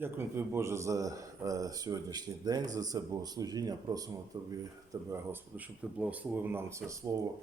Дякую тобі, Боже, за е, сьогоднішній день, за це богослужіння. Просимо тобі, тебе, Господи, щоб ти благословив нам це слово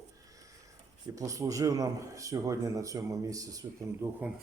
і послужив нам сьогодні на цьому місці Святим Духом.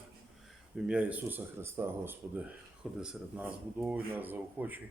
В ім'я Ісуса Христа, Господи, ходи серед нас, будовуй нас, заохочуй.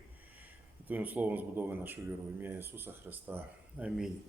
І Твоїм словом збудовуй нашу віру. В ім'я Ісуса Христа. Амінь.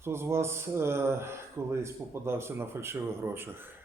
Хто з вас е, колись попадався на фальшивих грошах?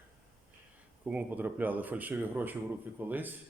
Кому потрапляли фальшиві гроші в руки колись?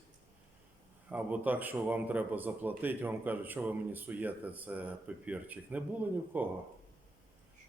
Або так, що вам треба заплатити, вам кажуть, що ви мені суєте, це папірчик. Не було ні в кого.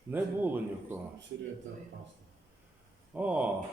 Не було ні в кого. О,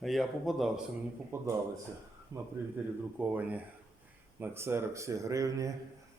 я попадався, мені попадалися на принтері друковані на ксероксі гривні.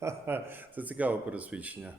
Це цікаве пересвідчення.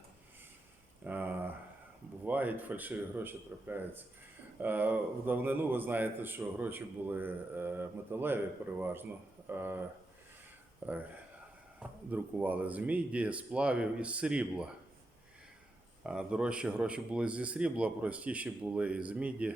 Бувають фальшиві гроші трапляються. Е, В давнину ви знаєте, що гроші були е, металеві переважно. Е, е, Друкували з міді, сплавів і з срібла. Дорожчі гроші були зі срібла, простіші були із міді,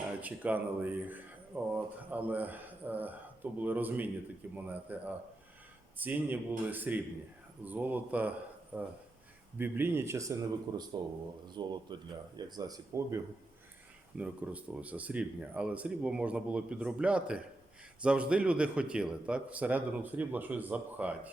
е, чеканили їх. От, але е, то були розмінні такі монети, а цінні були срібні. Золото е, в біблійні часи не використовували. Золото для як засіб обігу не використовувалося. Срібні. Але срібло можна було підробляти. Завжди люди хотіли, так? Всередину срібла щось запхати.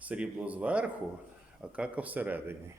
Срібло зверху, а кака всередині.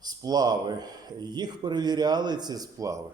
Сплави. Їх перевіряли, ці сплави.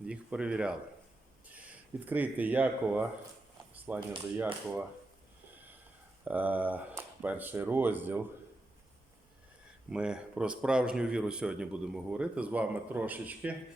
Їх перевіряли. Відкрийте Якова, послання до Якова, е, перший розділ. Ми про справжню віру сьогодні будемо говорити з вами трошечки.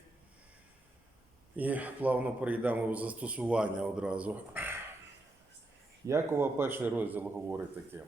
І плавно перейдемо в застосування одразу. Якова перший розділ говорить таке.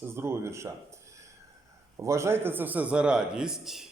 З другого вірша. Вважайте це все за радість,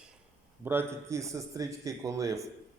братіки і сестрички, коли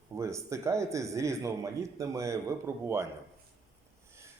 ви стикаєтесь з різноманітними випробуваннями.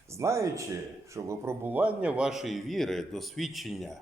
Знаючи, що випробування вашої віри, досвідчення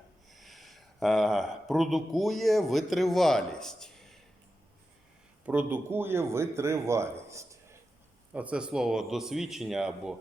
продукує витривалість. Продукує витривалість. Оце слово досвідчення або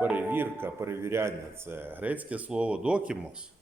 перевірка, перевіряння це грецьке слово докімос.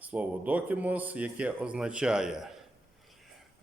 Слово докімос, яке означає,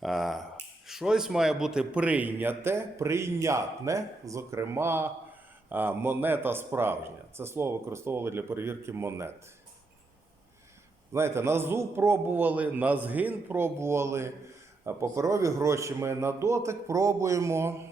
а, щось має бути прийняте, прийнятне, зокрема, а, монета справжня. Це слово використовували для перевірки монет. Знаєте, на зуб пробували, на згин пробували, паперові гроші ми на дотик пробуємо.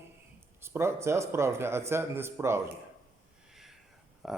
Ця справжня, а ця не справжня.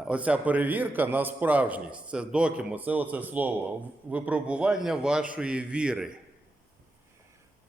Оця перевірка на справжність, це докімо, це оце слово, випробування вашої віри.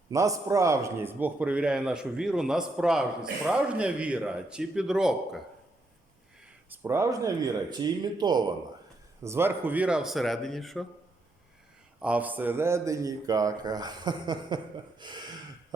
На справжність. Бог перевіряє нашу віру на справжність. Справжня віра чи підробка? Справжня віра чи імітована? Зверху віра, всередині що? А всередині кака.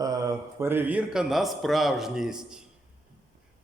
Е, Перевірка на справжність.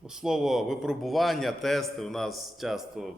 Слово випробування, тести у нас часто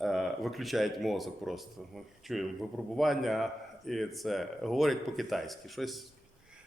е, виключають мозок просто. Ми чуємо випробування, і це говорять по-китайськи, щось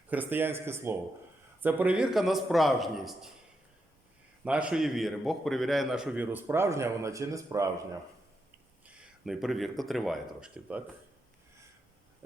християнське слово. Це перевірка на справжність нашої віри. Бог перевіряє нашу віру, справжня вона чи не справжня. Ну і перевірка триває трошки, так?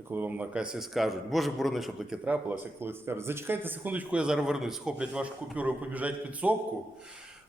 Коли вам на касі скажуть, Боже борони, щоб таке трапилося, коли скажуть, зачекайте секундочку, я зараз вернусь, схоплять вашу купюру і побіжать під сопку.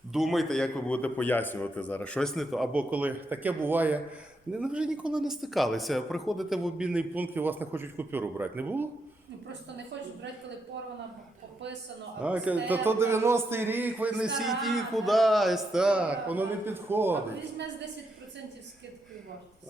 Думайте, як ви будете пояснювати зараз. Щось не то. Або коли таке буває, не- вже ніколи не стикалися. Приходите в обмінний пункт і у вас не хочуть купюру брати. Не було? Ну, Просто не хочуть брати, коли порвано, пописано, А, стерто. то, то 90-й рік, ви несіть її кудись, так, воно не підходить. Візьме з 10% скидки.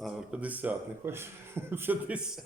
А, 50, не хочеш? 50.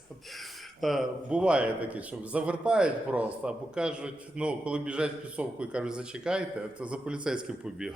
Е, Буває таке, що завертають просто, або кажуть, ну, коли біжать в пісовку і кажуть, зачекайте, то за поліцейським побіг.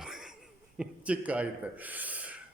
Тікайте.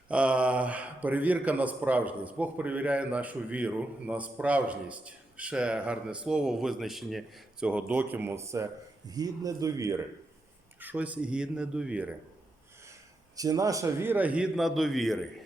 А, перевірка на справжність. Бог перевіряє нашу віру на справжність. Ще гарне слово у визначенні цього докіму це гідне довіри. Щось гідне довіри. Чи наша віра гідна довіри?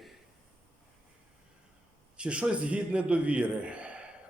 Чи щось гідне довіри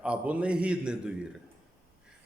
або не гідне довіри?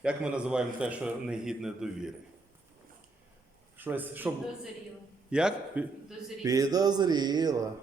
Як ми називаємо те, що негідне довіри? Щось, що... Дозріло. Як? Пі- Дозріло. Підозріло.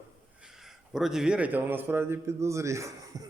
Вроді вірить, але насправді підозріло.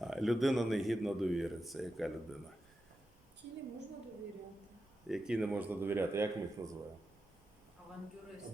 А, людина негідна довіри. Це яка людина? Чи не можна довіряти? Якій не можна довіряти? Як ми їх називаємо? Авантюрист.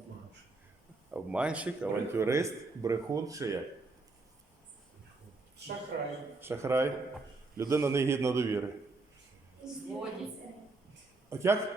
Обманщик, авантюрист, брехун чи як? Шахрай. Шахрай. Людина негідна довіри. Злодій. От як?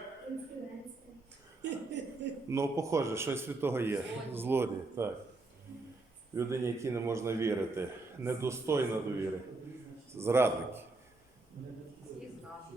Ну, похоже, щось від того є. Злодій, так. Людині, якій не можна вірити. Недостойна довіри. Зрадники.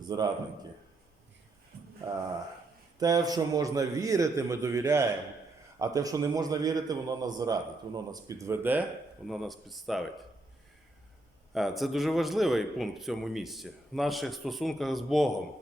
Зрадники. А, те, в що можна вірити, ми довіряємо. А те, в що не можна вірити, воно нас зрадить. Воно нас підведе, воно нас підставить. А, це дуже важливий пункт в цьому місці. В наших стосунках з Богом.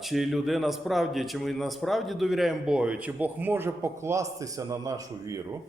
Чи людина справді, чи ми насправді довіряємо Богу, чи Бог може покластися на нашу віру,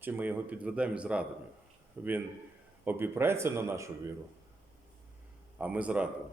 чи ми його підведемо і зрадимо. Він обіпреться на нашу віру, а ми зрадимо,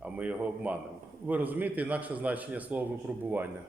а ми його обманемо. Ви розумієте інакше значення слова випробування.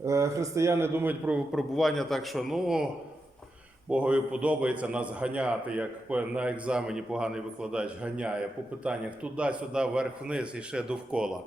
Е, Християни думають про випробування так, що ну, Богові подобається нас ганяти, як на екзамені поганий викладач ганяє по питаннях туди-сюди, вверх-вниз і ще довкола.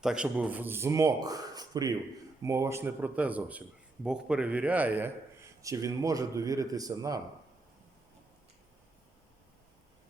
Так, щоб змок впрів. Мова ж не про те зовсім. Бог перевіряє, чи він може довіритися нам.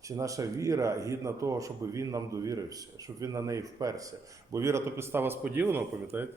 Чи наша віра гідна того, щоб він нам довірився, щоб він на неї вперся. Бо віра то підстава сподіваного, пам'ятаєте?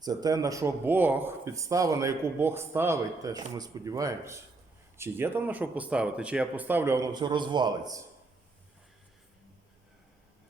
Це те, на що Бог, підстава, на яку Бог ставить, те, що ми сподіваємося. Чи є там на що поставити, чи я поставлю, а воно все розвалиться.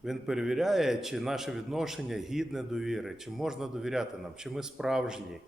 Він перевіряє, чи наше відношення гідне довіри, чи можна довіряти нам, чи ми справжні,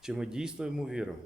чи ми дійсно йому віримо.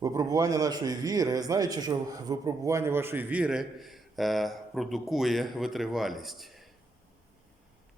Випробування нашої віри, знаючи, що випробування вашої віри е, продукує витривалість.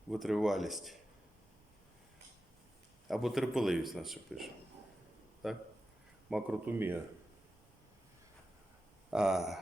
Витривалість. Або терпеливість ще пише. Так? Макротомія. А,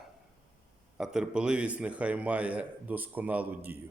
а терпеливість нехай має досконалу дію.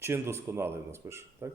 Чин досконалий в нас пише, так?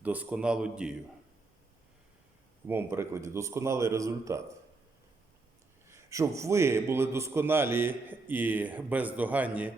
Досконалу дію. В моєму перекладі досконалий результат. Щоб ви були досконалі і бездоганні,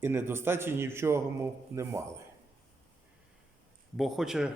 і недостачі ні в чому не мали. Бо хоче,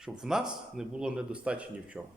щоб в нас не було недостачі ні в чому.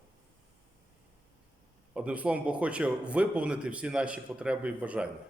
Одним словом, Бог хоче виповнити всі наші потреби і бажання.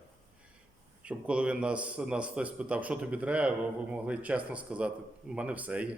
Щоб коли він нас, нас хтось питав, що тобі треба, ви могли чесно сказати, у мене все є.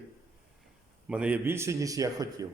У мене є більше, ніж я хотів.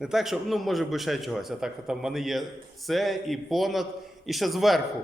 Не так, що, ну, може би ще чогось, а так, там в мене є це і понад, і ще зверху.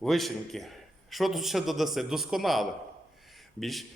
Вишеньки. Що тут ще додаси? Досконале. Більш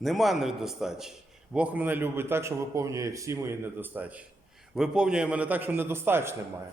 нема недостачі. Бог мене любить так, що виповнює всі мої недостачі. Виповнює мене так, що недостач немає.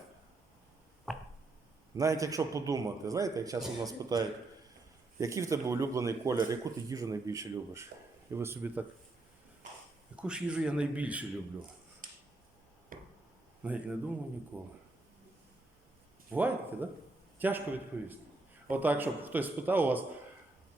Навіть якщо подумати, знаєте, як часто нас питають, який в тебе улюблений колір, яку ти їжу найбільше любиш? І ви собі так, яку ж їжу я найбільше люблю? Навіть не думав ніколи. Буває так? Да? Тяжко відповісти. Отак, щоб хтось спитав у вас,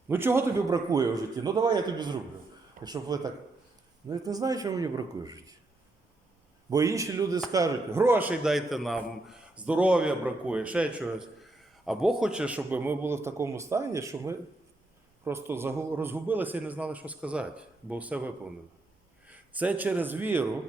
ну чого тобі бракує в житті? Ну давай я тобі зроблю. І щоб ви так, навіть не знаю, чого мені бракує в. Бо інші люди скажуть, грошей дайте нам, здоров'я бракує, ще чогось. А Бог хоче, щоб ми були в такому стані, що ми просто розгубилися і не знали, що сказати, бо все виповнено. Це через віру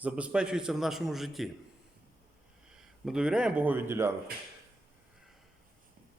забезпечується в нашому житті. Ми довіряємо Богові ділянку.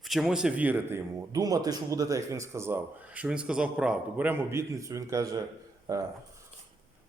Вчимося вірити йому, думати, що буде так, як він сказав, що він сказав правду. Беремо обітницю, він каже,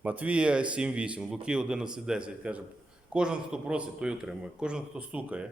Матвія 7.8, Луки 11.10 каже, кожен, хто просить, той отримує, кожен, хто стукає,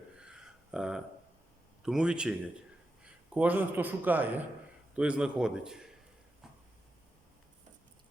е, тому відчинять. Кожен, хто шукає, той знаходить.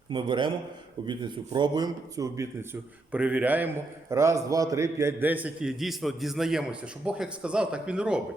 Ми беремо обітницю, пробуємо цю обітницю, перевіряємо. Раз, два, три, п'ять, десять і дійсно дізнаємося, що Бог як сказав, так він і робить.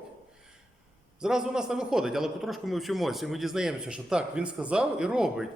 Зразу у нас не виходить, але потрошку ми вчимося, і ми дізнаємося, що так, він сказав і робить.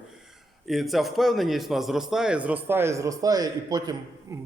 І ця впевненість у нас зростає, зростає, зростає, і потім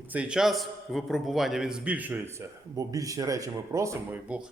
цей час випробування він збільшується, бо більші речі ми просимо, і Бог,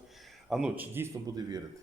а ну, чи дійсно буде вірити.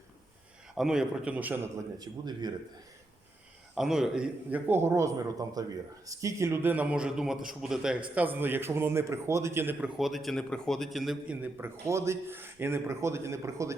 А ну я протягну ще на два дня, чи буде вірити? А ну, якого розміру там та віра? Скільки людина може думати, що буде так, як сказано, якщо воно не приходить, і не приходить, і не приходить, і не, і не приходить, і не приходить, і не приходить.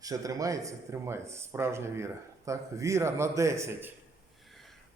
Ще тримається? Тримається. Справжня віра. Так? Віра на 10.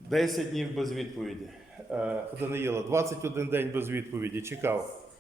10 днів без відповіді. Е, Даниїла, 21 день без відповіді. Чекав.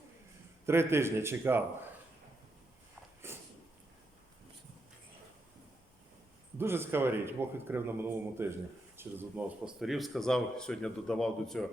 Три тижні чекав. Дуже цікава річ. Бог відкрив на минулому тижні через одного з пасторів. Сказав, сьогодні додавав до цього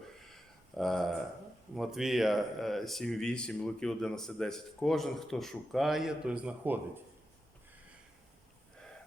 е, Матвія е, 7.8, Луки 11.10. Кожен, хто шукає, той знаходить.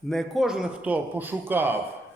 Не кожен, хто пошукав,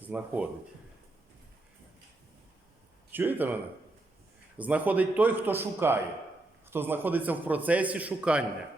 знаходить. Чуєте мене? Знаходить той, хто шукає, хто знаходиться в процесі шукання.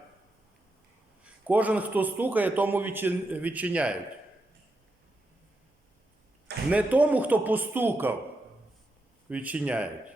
Кожен, хто стукає, тому відчиняють. Не тому, хто постукав, відчиняють.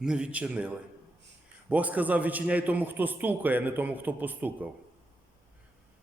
Не відчинили. Бог сказав, відчиняй тому, хто стукає, а не тому, хто постукав.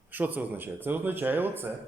Що це означає? Це означає оце.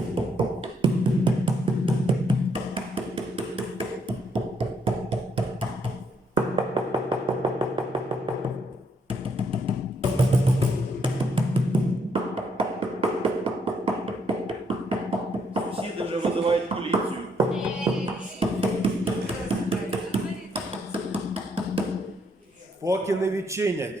Відчинять.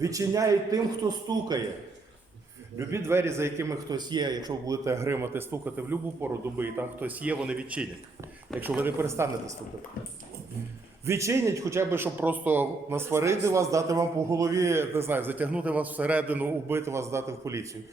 Відчиняють тим, хто стукає. Любі двері, за якими хтось є, якщо ви будете гримати, стукати в будь-яку пору доби, і там хтось є, вони відчинять. Якщо ви не перестанете стукати. Відчинять хоча б, щоб просто насварити вас, дати вам по голові, не знаю, затягнути вас всередину, убити вас, здати в поліцію.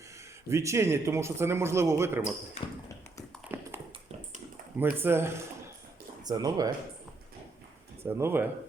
Відчинять, тому що це неможливо витримати. Ми це. Це нове. Це нове.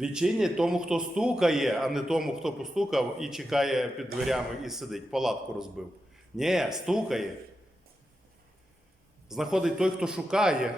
Відчинять тому, хто стукає, а не тому, хто постукав і чекає під дверями і сидить, палатку розбив. Ні, стукає. Знаходить той, хто шукає,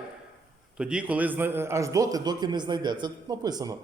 тоді, коли аж доти, доки не знайде. Це написано.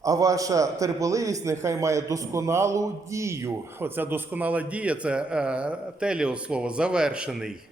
А ваша терпеливість нехай має досконалу дію. Оця досконала дія це е, теліос слово завершений.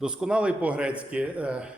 Досконалий по-грецьки е,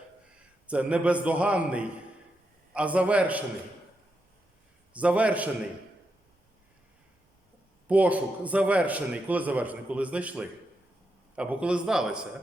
це не бездоганний, а завершений. Завершений. Пошук завершений. Коли завершений? Коли знайшли. Або коли здалися.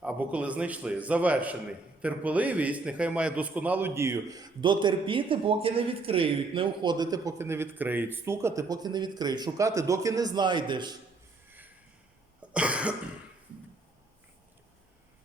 Або коли знайшли. Завершений. Терпеливість нехай має досконалу дію. Дотерпіти, поки не відкриють. Не уходити, поки не відкриють. Стукати, поки не відкриють. Шукати, доки не знайдеш.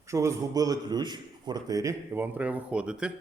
Якщо ви згубили ключ в квартирі і вам треба виходити,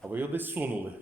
а ви його десь сунули.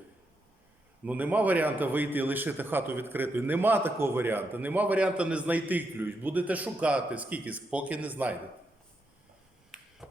Ну нема варіанту вийти і лишити хату відкритою. Нема такого варіанту. Нема варіанту не знайти ключ. Будете шукати, скільки, поки не знайдете.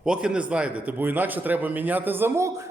Поки не знайдете, бо інакше треба міняти замок.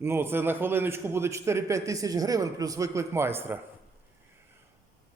Ну, це на хвилиночку буде 4-5 тисяч гривень плюс виклик майстра.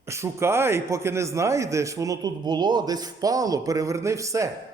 Шукай, поки не знайдеш, воно тут було, десь впало, переверни все.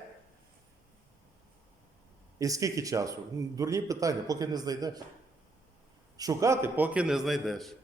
І скільки часу? Дурні питання, поки не знайдеш. Шукати, поки не знайдеш.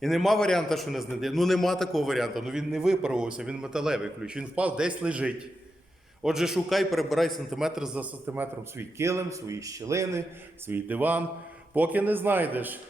І нема варіанта, що не знайдеш. Ну нема такого варіанту. Ну він не випарувався, він металевий ключ. Він впав, десь лежить. Отже, шукай, перебирай сантиметр за сантиметром свій килим, свої щілини, свій диван, поки не знайдеш.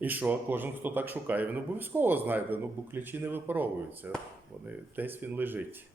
І що? Кожен, хто так шукає, він обов'язково знайде, ну бо ключі не випаровуються. Вони, десь він лежить.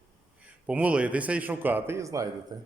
Помолитися і шукати, і знайдете.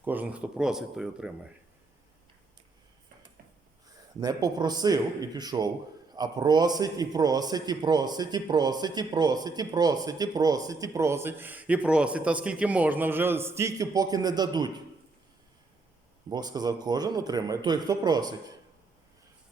Кожен, хто просить, той отримає. Не попросив і пішов, а просить і просить, і просить, і просить, і просить, і просить, і просить, і просить, і просить. Та скільки можна, вже стільки, поки не дадуть. Бог сказав, кожен отримає, той, хто просить.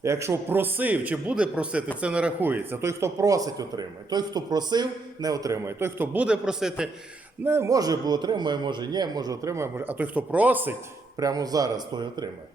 Якщо просив чи буде просити, це не рахується. Той, хто просить, отримає. Той, хто просив, не отримає. Той, хто буде просити, не може, бо отримає, може ні, може отримає, може. А той, хто просить прямо зараз, той отримає.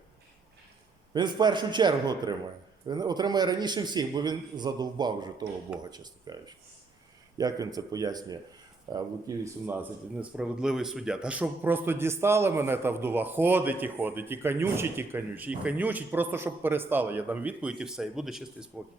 Він в першу чергу отримає. Він отримає раніше всіх, бо він задовбав вже того Бога, чесно кажучи. Як він це пояснює е, в Луки 18? Несправедливий суддя. Та щоб просто дістала мене та вдова, ходить і ходить, і канючить, і канючить, і канючить, просто щоб перестала. Я дам відповідь і все, і буде чистий спокій.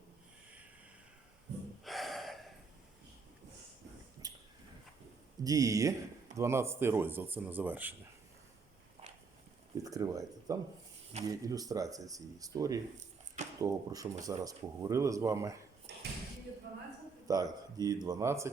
Дії, 12 розділ, це на завершення. Відкривайте. Там є ілюстрація цієї історії, того, про що ми зараз поговорили з вами. Так, дії 12.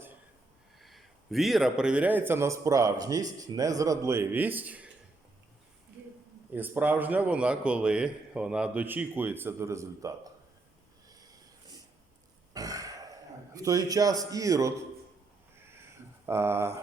Віра перевіряється на справжність, незрадливість. І справжня вона, коли вона дочікується до результату. В той час Ірод а,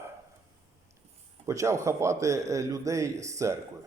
почав хапати е, людей з церкви.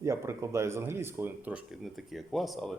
Я прикладаю з англійського, він трошки не такий, як вас, але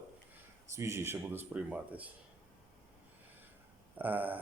свіжіше буде сприйматись. Е,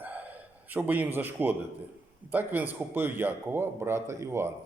Щоб їм зашкодити. Так він схопив Якова, брата Івана.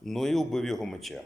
Ну і убив його мечем.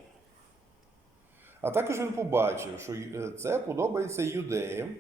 А також він побачив, що е, це подобається юдеям,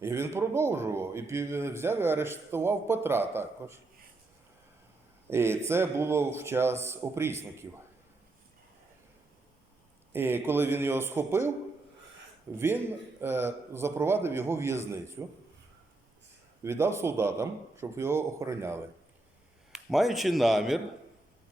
і він продовжував і взяв і арештував Петра також. І це було в час опрісників. І коли він його схопив, він е, запровадив його в'язницю, віддав солдатам, щоб його охороняли. Маючи намір,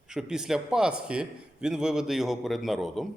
що після Пасхи він виведе його перед народом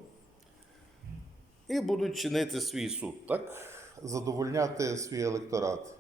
і будуть чинити свій суд, так? задовольняти свій електорат.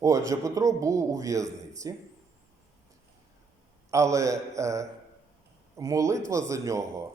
Отже, Петро був у в'язниці, але е, молитва за нього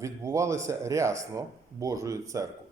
відбувалася рясно Божою церквою.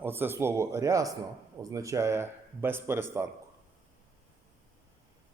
Оце слово рясно означає без перестанку.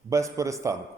Без перестанку.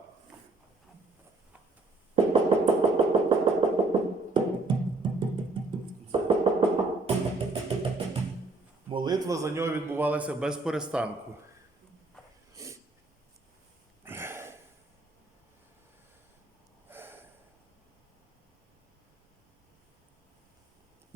Молитва за нього відбувалася без перестанку.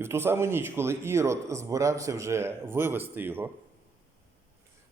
В ту саму ніч, коли Ірод збирався вже вивести його,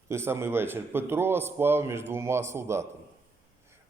той самий вечір Петро спав між двома солдатами,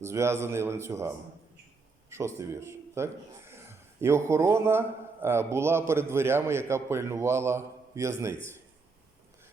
зв'язаний ланцюгами. Шостий вірш. Так? І охорона була перед дверями, яка пильнувала в'язниці.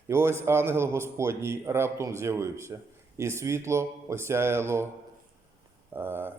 І ось ангел Господній раптом з'явився, і світло осяяло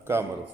камеру.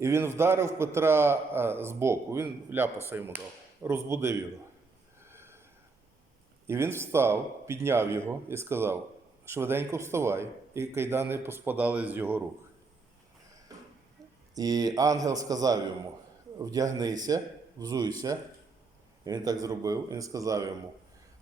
І він вдарив Петра а, збоку, він ляпаса йому дав, розбудив його. І він встав, підняв його і сказав: швиденько вставай, і кайдани поспадали з його рук. І ангел сказав йому: вдягнися, взуйся. І він так зробив. Він сказав йому: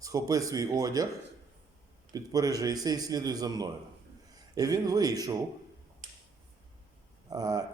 схопи свій одяг, підпережися і слідуй за мною. І він вийшов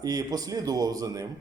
і послідував за ним,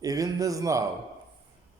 і він не знав,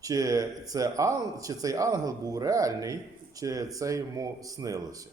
чи, це ан, чи цей ангел був реальний, чи це йому снилося.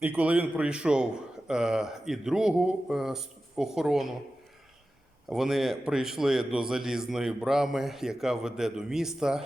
І коли він пройшов е, і другу е, охорону, вони прийшли до залізної брами, яка веде до міста,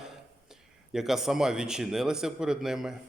яка сама відчинилася перед ними.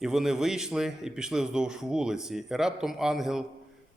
І вони вийшли і пішли вздовж вулиці, і раптом ангел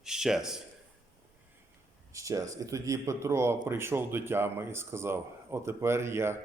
щез. Щез. І тоді Петро прийшов до тями і сказав: О, тепер я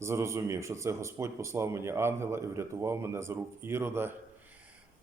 зрозумів, що це Господь послав мені ангела і врятував мене з рук Ірода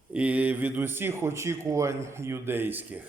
і від усіх очікувань юдейських.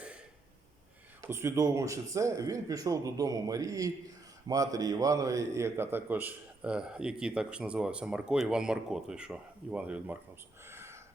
Усвідомивши це, він пішов додому Марії, матері Іванової, яка також, е, який також називався Марко, Іван Марко, той що Євангелій від Марка.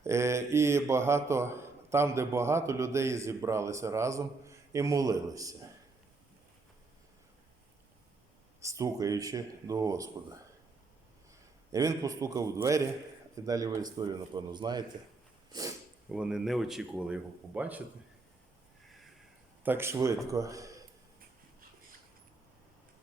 Е, І багато, там, де багато людей зібралися разом і молилися, стукаючи до Господа. І він постукав у двері, і далі ви історію, напевно, знаєте. Вони не очікували його побачити так швидко.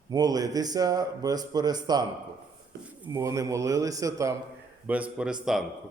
Молитися без перестанку. Вони молилися там без перестанку.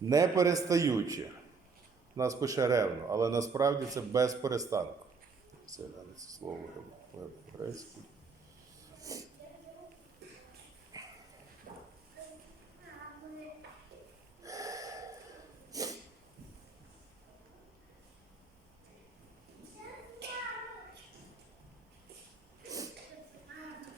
Не перестаючи нас пише ревно, але насправді це без перестанку. Це слово грецьку. Е,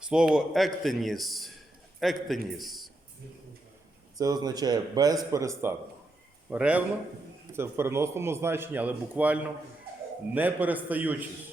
слово ектеніс ектеніс. Це означає без перестанку. Ревно, це в переносному значенні, але буквально не перестаючись.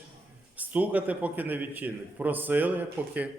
Стукати, поки не відчинить. Просили, поки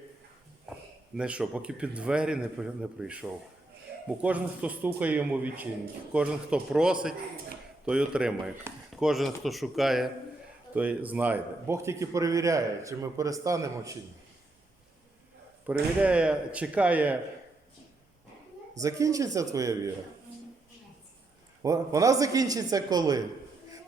не що, поки під двері не, не прийшов. Бо кожен, хто стукає, йому відчинить. Кожен, хто просить, той отримає. Кожен, хто шукає, той знайде. Бог тільки перевіряє, чи ми перестанемо чи ні. Перевіряє, чекає, закінчиться твоя віра. Вона- закінчиться коли?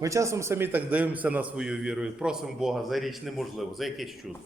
Ми часом самі так дивимося на свою віру і просимо Бога за річ неможливу, за якесь чудо.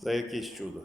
За якесь чудо.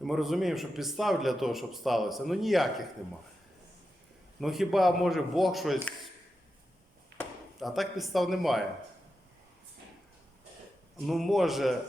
І ми розуміємо, що підстав для того, щоб сталося, ну ніяких нема. Ну хіба може Бог щось. А так підстав немає. Ну, може.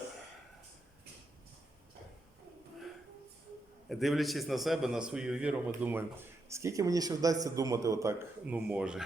Дивлячись на себе, на свою віру, ми думаємо, скільки мені ще вдасться думати отак, ну може.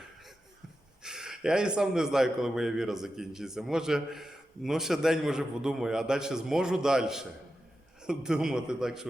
Я і сам не знаю, коли моя віра закінчиться. Може, ну ще день може подумаю, а далі зможу далі думати так, що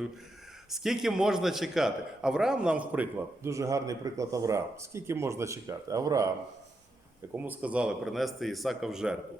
скільки можна чекати. Авраам нам в приклад, дуже гарний приклад Авраам. Скільки можна чекати? Авраам, якому сказали принести Ісака в жертву.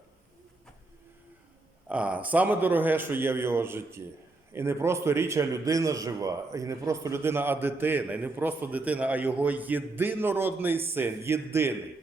А саме дороге, що є в його житті. І не просто річ, а людина жива, і не просто людина, а дитина, і не просто дитина, а його єдинородний син, єдиний.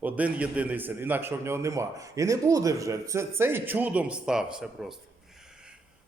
Один єдиний син, інакше в нього нема. І не буде вже. Це, цей чудом стався просто.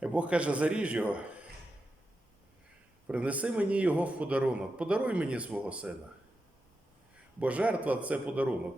І Бог каже: заріж його. Принеси мені його в подарунок. Подаруй мені свого сина. Бо жертва це подарунок.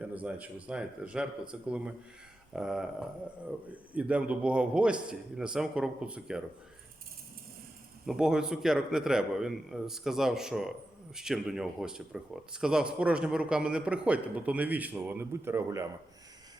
Я не знаю, чи ви знаєте, жертва це коли ми йдемо до Бога в гості і несемо коробку цукерок. Ну, Богові цукерок не треба. Він е, сказав, що з чим до нього в гості приходити. Сказав, з порожніми руками не приходьте, бо то не вічно, не будьте регулями.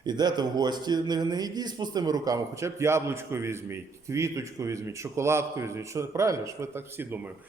Ідете в гості, не, не йдіть з пустими руками, хоча б яблучко візьміть, квіточку візьміть, шоколадку візьміть. Що, правильно ж ми так всі думаємо.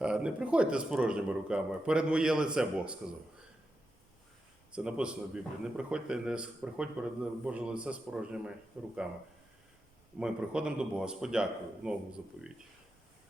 Е, Не приходьте з порожніми руками. Перед моє лице Бог сказав. Це написано в Біблії. Не приходьте, не приходь перед Боже лице з порожніми руками. Ми приходимо до Бога з подякою, в новому заповіті.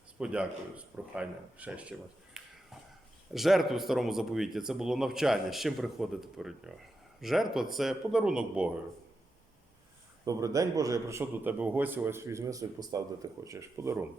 З подякою, з проханням, ще з чимось. Жертви в старому заповіті це було навчання. З чим приходити перед нього? Жертва це подарунок Богові. Добрий день, Боже, я прийшов до тебе в гості, ось візьми собі постав, де ти хочеш. Подарунок.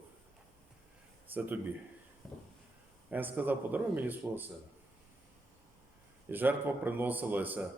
Це тобі. Він сказав, подаруй мені свого сина. І жертва приносилася.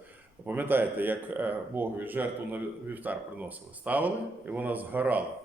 Пам'ятаєте, як е, Богові жертву на вівтар приносили? Ставили, і вона згорала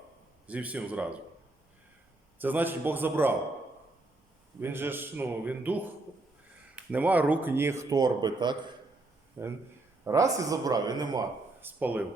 зі всім зразу. Це значить, Бог забрав. Він же ж, ну, він дух, нема рук, ніг, торби, так? Раз і забрав, і нема, спалив.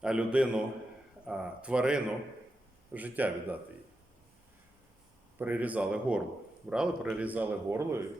А людину, а, тварину, життя віддати їй. Перерізали горло. Брали, перерізали горло, і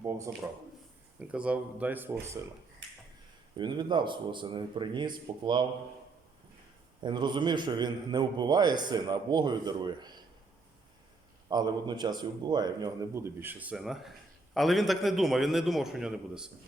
Бог забрав. Він казав, дай свого сина. Він віддав свого сина, він приніс, поклав. Він розумів, що він не вбиває сина, а Богові дарує. Але водночас і вбиває, в нього не буде більше сина. Але він так не думав, він не думав, що в нього не буде сина.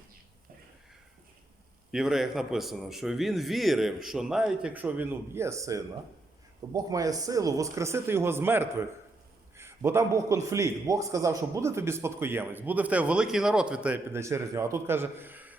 В євреях написано, що він вірив, що навіть якщо він уб'є сина, то Бог має силу воскресити його з мертвих. Бо там був конфлікт. Бог сказав, що буде тобі спадкоємець, буде в тебе великий народ від тебе піде через нього. А тут каже,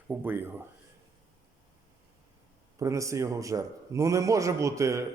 убий його. Принеси його в жертву. Ну не може бути.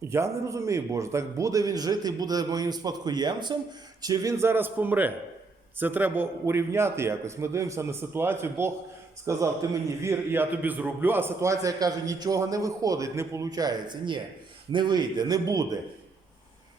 Я не розумію, Боже, так буде він жити і буде моїм спадкоємцем, чи він зараз помре? Це треба урівняти якось. Ми дивимося на ситуацію. Бог сказав, ти мені вір, і я тобі зроблю. А ситуація каже, нічого не виходить, не виходить. Ні, не вийде, не буде.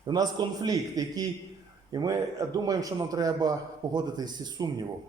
У нас конфлікт, який. І ми думаємо, що нам треба погодитися із сумнівом.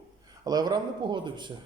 Але Авраам не погодився.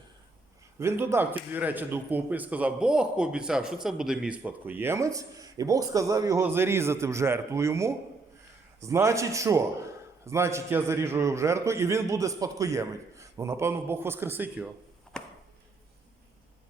Він додав ті дві речі докупи і сказав: Бог пообіцяв, що це буде мій спадкоємець, і Бог сказав його зарізати в жертву йому. Значить, що? Значить, я заріжу його в жертву, і він буде спадкоємець. Ну, напевно, Бог воскресить його.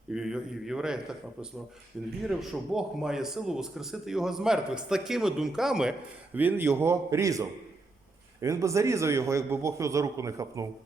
І в євреях так написано: він вірив, що Бог має силу воскресити його з мертвих. З такими думками він його різав. Він би зарізав його, якби Бог його за руку не хапнув.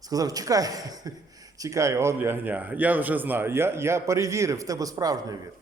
Сказав: чекай, чекай, он ягня. Я вже знаю. Я, я перевірив, в тебе справжня віра.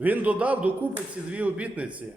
Він додав докупи ці дві обітниці.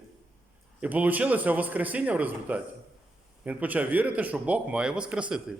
І вийшло Воскресіння в результаті. Він почав вірити, що Бог має Воскресити.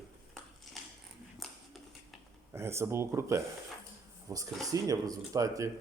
Е, Це було круте. Воскресіння в результаті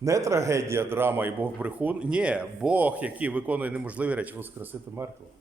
не трагедія, драма і Бог брехун. Ні, Бог, який виконує неможливі речі, воскресити мертвого.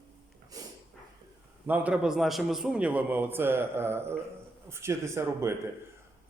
Нам треба з нашими сумнівами оце е, е, вчитися робити.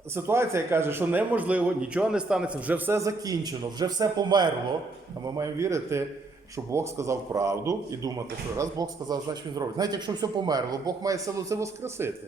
Ситуація каже, що неможливо, нічого не станеться, вже все закінчено, вже все померло. А ми маємо вірити, що Бог сказав правду і думати, що раз Бог сказав, значить він зробить. Навіть якщо все померло, Бог має силу це воскресити.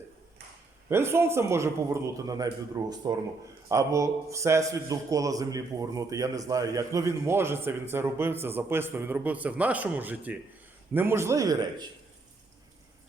Він сонце може повернути на небі в другу сторону, або всесвіт довкола землі повернути. Я не знаю як. Ну він може це, він це робив, це записано, він робив це в нашому житті. Неможливі речі.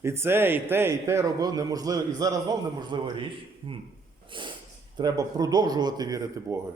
І це, і те, і те робив неможливо. І зараз знов неможлива річ. Хм. Треба продовжувати вірити Богові.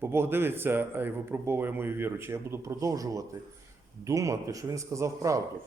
Бо Бог дивиться і випробовує мою віру. Чи я буду продовжувати думати, що він сказав правду.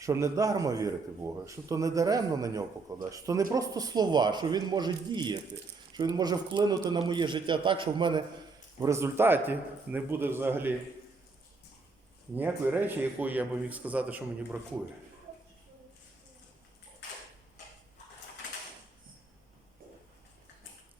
Що не дарма вірити в Бога, що то не даремно на нього покладаєш, що то не просто слова, що він може діяти, що він може вплинути на моє життя так, що в мене в результаті не буде взагалі ніякої речі, якої я би міг сказати, що мені бракує.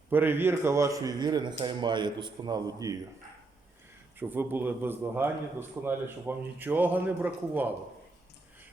Перевірка вашої віри нехай має досконалу дію. Щоб ви були бездоганні, досконалі, щоб вам нічого не бракувало.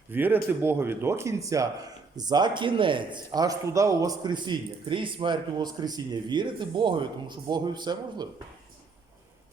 Вірити Богові до кінця, за кінець, аж туди у Воскресіння, крізь смерть у Воскресіння. Вірити Богові, тому що Богові все можливо.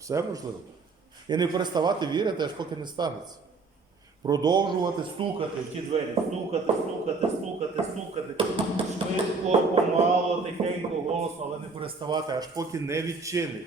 Все можливо. І не переставати вірити, аж поки не станеться. Продовжувати стукати в ті двері, стукати, стукати, стукати, стукати. Швидко, помало, тихенько, голосно, але не переставати, аж поки не відчинить.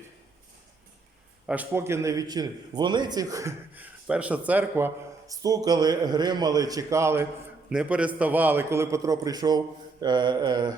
Аж поки не відчинить. Вони ці перша церква стукали, гримали, чекали, не переставали. Коли Петро прийшов, е, е,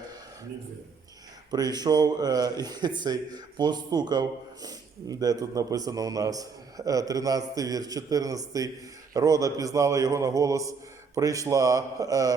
прийшов е, і цей постукав, де тут написано у нас, е, 13 вірш, 14 рода пізнала його на голос. Прийшла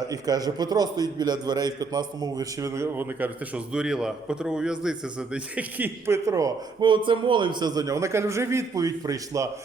е, і каже: Петро стоїть біля дверей в 15-му вірші. Вони кажуть, ти що, здуріла? Петро у в'язниці сидить. Який Петро? Ми оце молимося за нього. Вона каже, вже відповідь прийшла.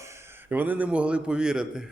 І вони не могли повірити.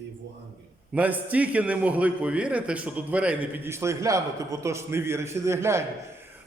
Його ангел. Настільки не могли повірити, що до дверей не підійшли глянути, бо то ж не віриш і не глянь.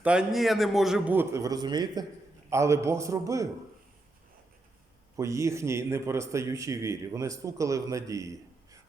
Та ні, не може бути, ви розумієте? Але Бог зробив по їхній неперестаючій вірі. Вони стукали в надії.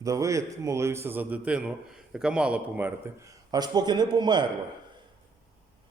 Давид молився за дитину, яка мала померти. Аж поки не померла.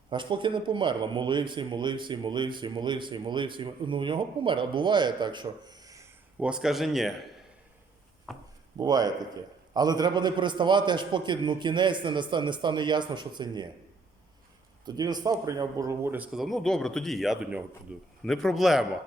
Аж поки не померла. Молився молився, і молився, і молився, і молився. Ну, у нього померла. Буває так, що Бог скаже ні. Буває таке. Але треба не переставати, аж поки ну, кінець не стане, не стане ясно, що це ні. Тоді він став, прийняв Божу волю і сказав: ну добре, тоді я до нього піду. Не проблема.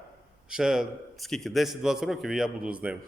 Ще скільки, 10-20 років і я буду з ним.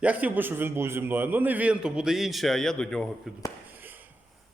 Я хотів би, щоб він був зі мною. Ну не він, то буде інший, а я до нього піду.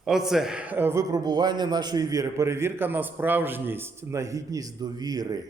Оце е, випробування нашої віри, перевірка на справжність, на гідність довіри.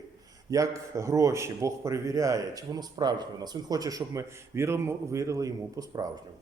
Як гроші, Бог перевіряє, чи воно справжнє у нас. Він хоче, щоб ми вірили, вірили йому по-справжньому.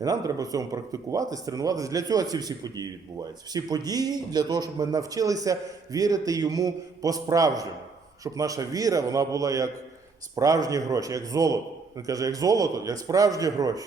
І нам треба в цьому практикуватись, тренуватись. Для цього ці всі події відбуваються. Всі події для того, щоб ми навчилися вірити йому по-справжньому. Щоб наша віра вона була як справжні гроші, як золото. Він каже, як золото, як справжні гроші.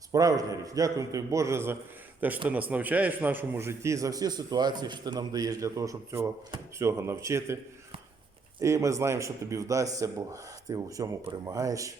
Справжня річ. Дякую тобі, Боже, за те, що ти нас навчаєш в нашому житті, за всі ситуації, що ти нам даєш для того, щоб цього всього навчити. І ми знаємо, що тобі вдасться, бо ти у всьому перемагаєш.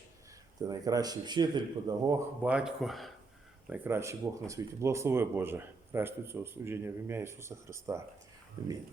Ти найкращий вчитель, педагог, батько, найкращий Бог на світі. Благослови Боже, решту цього служіння в ім'я Ісуса Христа. Амінь.